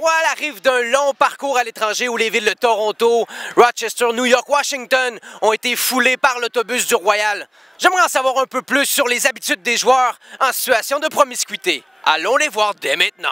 Royal arrive d'un long parcours à l'étranger où les villes de Toronto, Rochester, New York, Washington ont été foulées par l'autobus du Royal. J'aimerais en savoir un peu plus sur les habitudes des joueurs en situation de promiscuité. Allons les voir dès maintenant.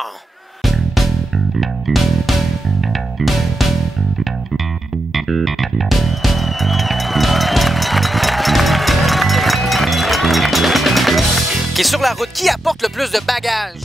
Qui est sur la route, qui apporte le plus de bagages?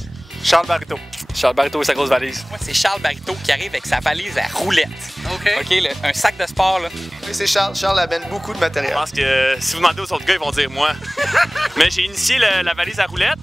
Charles Barito. Charles Barito et sa grosse valise. Moi, c'est Charles Barito qui arrive avec sa valise à roulettes. OK. OK, le- un sac de sport, là. Oui, c'est Charles. Charles amène beaucoup de matériel. Je pense que euh, si vous demandez aux autres gars, ils vont dire moi. Mais j'ai initié le- la valise à roulettes.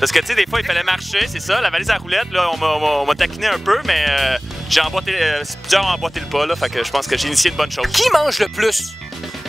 Parce que, tu sais, des fois, il fallait marcher, c'est ça. La valise à roulettes, là, on m'a- taquiné un peu, mais euh, j'ai emboîté, euh, plusieurs ont emboîté le pas, là. Fait que je pense que j'ai initié une bonne chose. Qui mange le plus?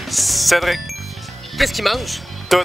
Cédric. Qu'est-ce qu'il mange? Tout.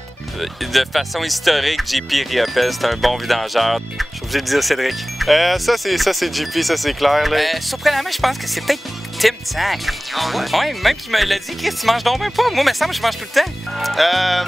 De façon historique, JP Riopel, c'est un bon vidangeur. Je suis obligé de dire Cédric. Euh, ça, c'est ça, c'est JP, ça, c'est clair. Là. Euh, surprenamment, je pense que c'est peut-être Tim Tang. ouais? même qu'il me l'a dit, Chris, tu manges donc même pas. Moi, il me semble que je mange tout le temps. Euh,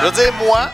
je veux dire moi,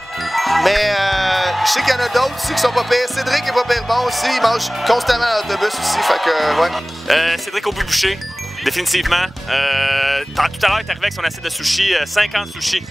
mais euh, je sais qu'il y en a d'autres aussi qui sont pas pires. Cédric est pas pire bon aussi. Il mange constamment à l'autobus aussi. Fait que, euh, ouais. Euh, Cédric au bout bouché. Définitivement. Euh, tout à l'heure, il est arrivé avec son assiette de sushi, euh, 50 sushis.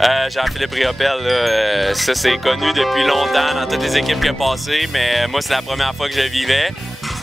Euh, Jean-Philippe Riopel, là, euh, ça c'est connu depuis longtemps dans toutes les équipes qui ont passé, mais moi c'est la première fois que je le vivais.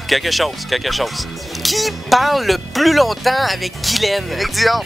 Quelque chose, quelque chose. Qui parle le plus longtemps avec Guylaine? Éric Dion.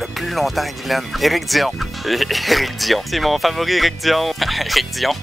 Le plus longtemps, Guylaine. Éric Dion. Éric Dion. C'est mon favori, Éric Dion. Eric Dion.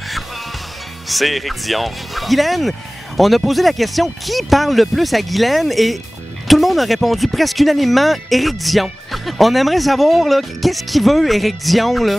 C'est Éric Dion. Guylaine, on a posé la question qui parle le plus à Guylaine et tout le monde a répondu presque unanimement Éric Dion. On aimerait savoir là, qu'est-ce qu'il veut Éric Dion là?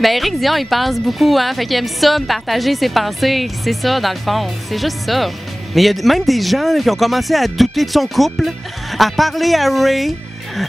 Ben Éric Dion, il pense beaucoup, hein. Fait qu'il aime ça, me partager ses pensées. C'est ça, dans le fond. C'est juste ça. Mais il y a même des gens là, qui ont commencé à douter de son couple, à parler à Ray.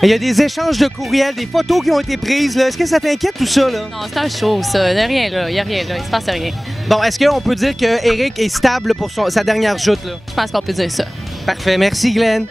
Il y a des échanges de courriels, des photos qui ont été prises. là. Est-ce que ça t'inquiète tout ça là? Non, c'est un show, ça. Il n'y a rien là. Il n'y a rien là. Il se passe rien. Bon, est-ce qu'on peut dire que Eric est stable pour son- sa dernière joute là? Je pense qu'on peut dire ça. Parfait, merci Glenn.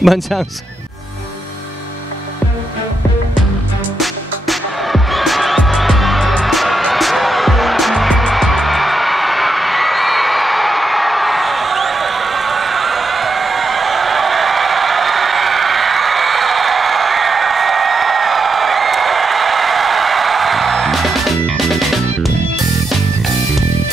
满场